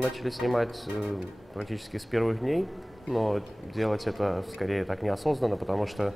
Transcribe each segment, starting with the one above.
Начали снимать э, практически с первых дней, но делать это скорее так неосознанно, потому что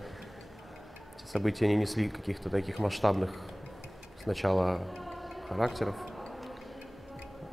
эти события не несли каких-то таких масштабных сначала характеров.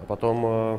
А потом, э,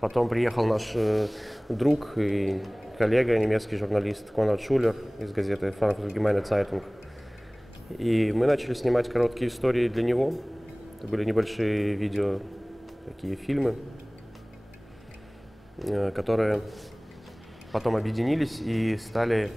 потом приехал наш э, друг и коллега, немецкий журналист Конрад Шулер из газеты Frankfurt Allgemeine Zeitung. И мы начали снимать короткие истории для него. Это были небольшие видео, такие фильмы, которые потом объединились и стали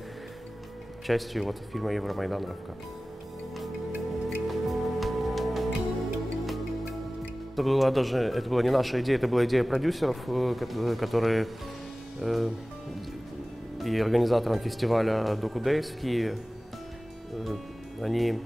частью вот фильма Евромайдан Равкат. Это была даже, это была не наша идея, это была идея продюсеров, э, которые э, и организаторам фестиваля Доку Days в Киеве. Э, они,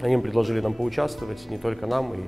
они предложили нам поучаствовать, не только нам, и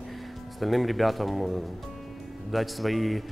остальным ребятам, дать свои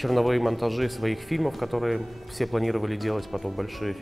черновые монтажи своих фильмов, которые все планировали делать потом большие.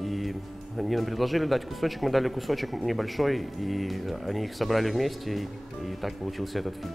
И они нам предложили дать кусочек, мы дали кусочек небольшой, и они их собрали вместе, и, и так получился этот фильм.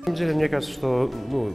На самом деле, мне кажется, что ну,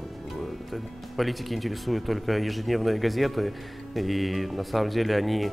политики интересуют только ежедневные газеты, и на самом деле они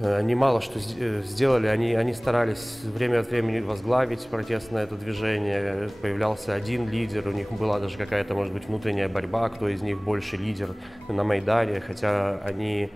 они мало что э, сделали, они, они старались время от времени возглавить протестное это движение, появлялся один лидер, у них была даже какая-то, может быть, внутренняя борьба, кто из них больше лидер на Майдане, хотя они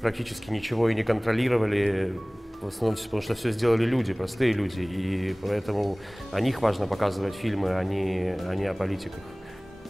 практически ничего и не контролировали, в основном потому что все сделали люди, простые люди, и поэтому о них важно показывать фильмы, а не, а не о политиках.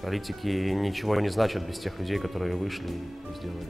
Политики ничего не значат без тех людей, которые вышли и сделали.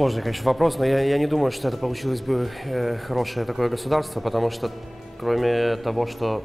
Сложный, конечно, вопрос, но я, я не думаю, что это получилось бы э, хорошее такое государство, потому что кроме того, что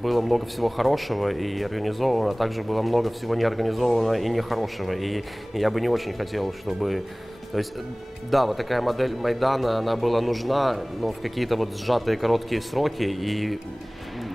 было много всего хорошего и организовано, также было много всего неорганизованного и нехорошего. И я бы не очень хотел, чтобы... То есть, да, вот такая модель Майдана, она была нужна, но в какие-то вот сжатые короткие сроки, и,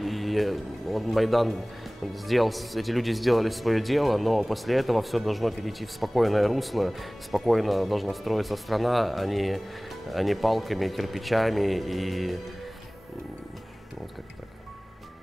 и он, Майдан сделал, эти люди сделали свое дело, но после этого все должно перейти в спокойное русло, спокойно должна строиться страна, а не, а не палками, кирпичами и вот как так.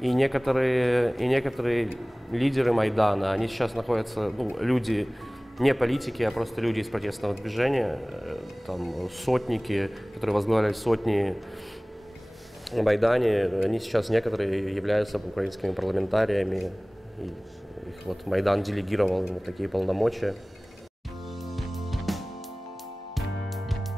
И некоторые, и некоторые лидеры Майдана, они сейчас находятся, ну, люди, не политики, а просто люди из протестного движения, э, там сотники, которые возглавляли сотни Майдане, они сейчас некоторые являются украинскими парламентариями, и их вот Майдан делегировал ему такие полномочия.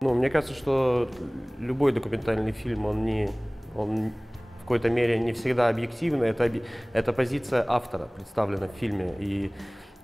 Ну, мне кажется, что любой документальный фильм, он не, он в какой-то мере не всегда объективный. Это, это позиция автора представлена в фильме. И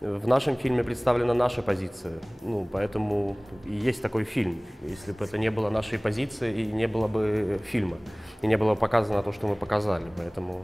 в нашем фильме представлена наша позиция, ну, поэтому и есть такой фильм. Если бы это не было нашей позиции, и не было бы фильма, и не было показано то, что мы показали, поэтому...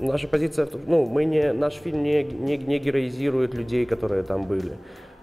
Наша позиция, ну, мы не, наш фильм не, не, не героизирует людей, которые там были.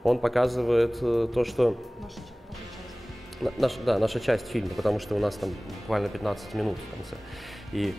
Он показывает э, то, что... Наша, да, наша часть фильма, потому что у нас там буквально 15 минут в конце. И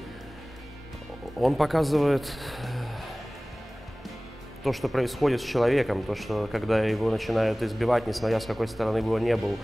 он показывает то, что происходит с человеком, то, что когда его начинают избивать, несмотря с какой стороны бы он не был,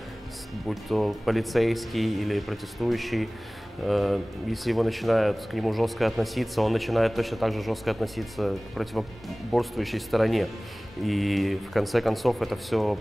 будь то полицейский или протестующий, э, если его начинают к нему жестко относиться, он начинает точно так же жестко относиться к противоборствующей стороне. И в конце концов это все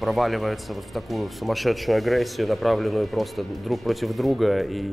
проваливается вот в такую сумасшедшую агрессию, направленную просто друг против друга и,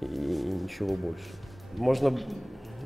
и, ничего больше. Можно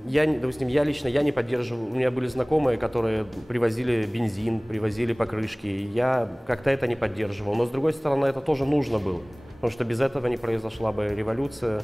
я, допустим, я лично я не поддерживаю, у меня были знакомые, которые привозили бензин, привозили покрышки, я как-то это не поддерживал. Но с другой стороны, это тоже нужно было, потому что без этого не произошла бы революция.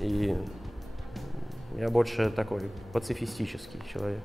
И я больше такой пацифистический человек.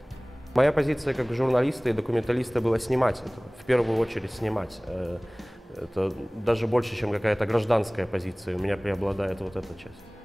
Моя позиция как журналиста и документалиста была снимать это, в первую очередь снимать. Э, это даже больше, чем какая-то гражданская позиция. У меня преобладает вот эта часть.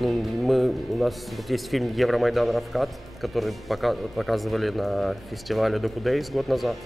Ну, мы, у нас вот есть фильм «Евромайдан Равкат», который пока, показывали на фестивале Doku Days год назад.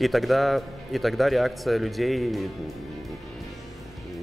И тогда, и тогда реакция людей,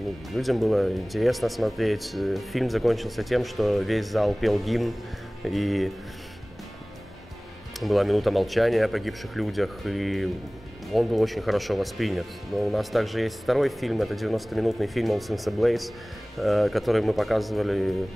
ну, людям было интересно смотреть. Фильм закончился тем, что весь зал пел гимн, и была минута молчания о погибших людях, и он был очень хорошо воспринят. Но у нас также есть второй фильм, это 90-минутный фильм «All Things Ablaze», э, который мы показывали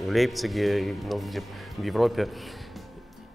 в Лейпциге, ну, где, в Европе,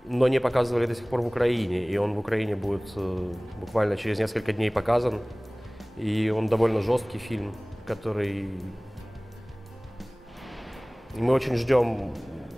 но не показывали до сих пор в Украине. И он в Украине будет э, буквально через несколько дней показан. И он довольно жесткий фильм, который... Мы очень ждем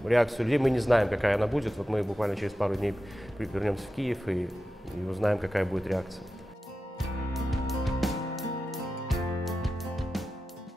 реакцию людей, мы не знаем, какая она будет. Вот мы буквально через пару дней вернемся в Киев и, и узнаем, какая будет реакция.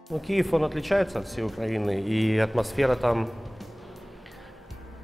Ну, Киев, он отличается от всей Украины, и атмосфера там,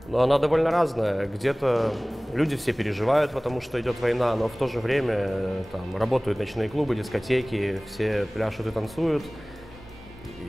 ну, она довольно разная. Где-то люди все переживают, потому что идет война, но в то же время э, там работают ночные клубы, дискотеки, все пляшут и танцуют.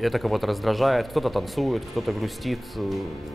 Это кого-то раздражает, кто-то танцует, кто-то грустит, э,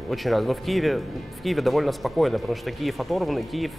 очень разно. Но в Киеве, в Киеве довольно спокойно, потому что Киев оторванный, Киев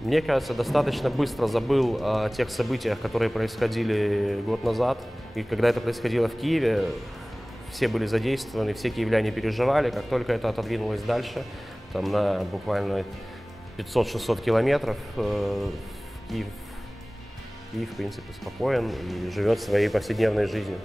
мне кажется, достаточно быстро забыл о тех событиях, которые происходили год назад. И когда это происходило в Киеве, все были задействованы, все киевляне переживали. Как только это отодвинулось дальше, там на буквально 500-600 километров, э, Киев, Киев, в принципе, спокоен и живет своей повседневной жизнью.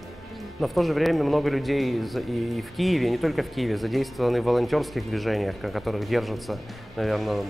Но в то же время много людей и в Киеве, не только в Киеве, задействованы в волонтерских движениях, о которых держатся, наверное,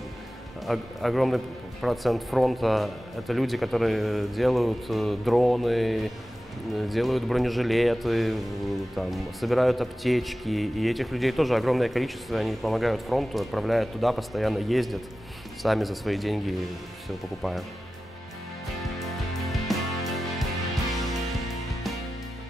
огромный процент фронта – это люди, которые делают э, дроны, э, делают бронежилеты, там, собирают аптечки. И этих людей тоже огромное количество, они помогают фронту, отправляют туда, постоянно ездят, сами за свои деньги все покупают.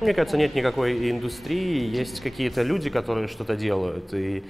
Мне кажется, нет никакой индустрии, есть какие-то люди, которые что-то делают. И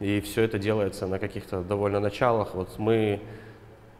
и все это делается на каких-то довольно началах. Вот мы,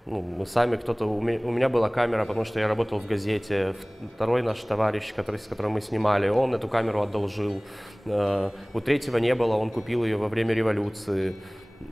ну, мы сами, кто-то, у меня, у меня была камера, потому что я работал в газете. Второй наш товарищ, который, с которым мы снимали, он эту камеру одолжил. Э, у третьего не было, он купил ее во время революции.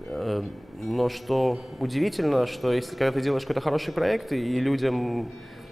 Э, но что удивительно, что если когда ты делаешь какой-то хороший проект, и людям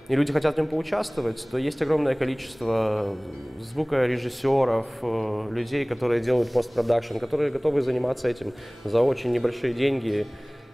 и люди хотят в нем поучаствовать, то есть огромное количество звукорежиссеров, э, людей, которые делают постпродакшн, которые готовы заниматься этим за очень небольшие деньги,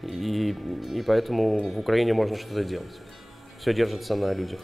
и, и поэтому в Украине можно что-то делать. Все держится на людях.